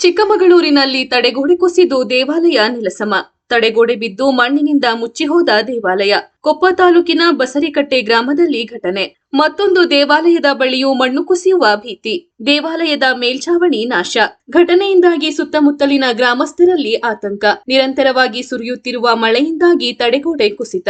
ಚಿಕ್ಕಮಗಳೂರಿನಲ್ಲಿ ತಡೆಗೋಡೆ ಕುಸಿದು ದೇವಾಲಯ ನೆಲಸಮ. ತಡೆಗೋಡೆ ಬಿದ್ದು ಮಣ್ಣಿನಿಂದ ಮುಚ್ಚಿಹೋದ ದೇವಾಲಯ. ಕೊಪ್ಪ ತಾಲೂಕಿನ ಬಸರಿಕಟ್ಟೆ ಗ್ರಾಮದಲ್ಲಿ ಘಟನೆ. ಮತ್ತೊಂದು ದೇವಾಲಯದ ಬಳಿಯೂ ಮಣ್ಣು ಕುಸಿಯುವ ಭೀತಿ. ದೇವಾಲಯದ ಮೇಲ್ಛಾವಣಿ ನಾಶ. ಘಟನೆಯಿಂದಾಗಿ ಸುತ್ತಮುತ್ತಲಿನ ಗ್ರಾಮಸ್ಥರಲ್ಲಿ ಆತಂಕ. ನಿರಂತರವಾಗಿ ಸುರಿಯುತ್ತಿರುವ ಮಳೆಯಿಂದಾಗಿ ತಡೆಗೋಡೆ ಕುಸಿತ.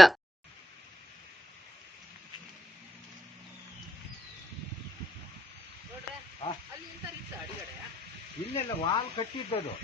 ಇಲ್ಲೆಲ್ಲ ವಾಲ್ ಕಟ್ಟಿದ್ದದು.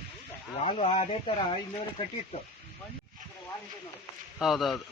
ವಾಲ್ ಅದೇ ತರ ಇನ್ನೂರು ಕಟ್ಟಿತ್ತು. ಹೌದೌದು.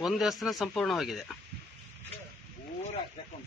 ಒಂದು ದೇವಸ್ಥಾನ ಸಂಪೂರ್ಣವಾಗಿದೆ ಪೂರ ದೇವಸ್ಥಾನ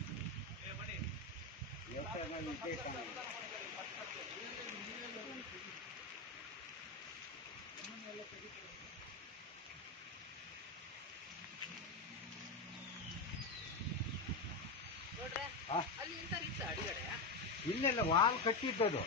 ಇಲ್ಲೆಲ್ಲ ವಾಲ್ ಕಟ್ಟಿದ್ದದು.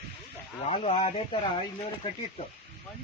ವಾಲ್ ಅದೇ ತರ ಇನ್ನೂರು ಕಟ್ಟಿತ್ತು.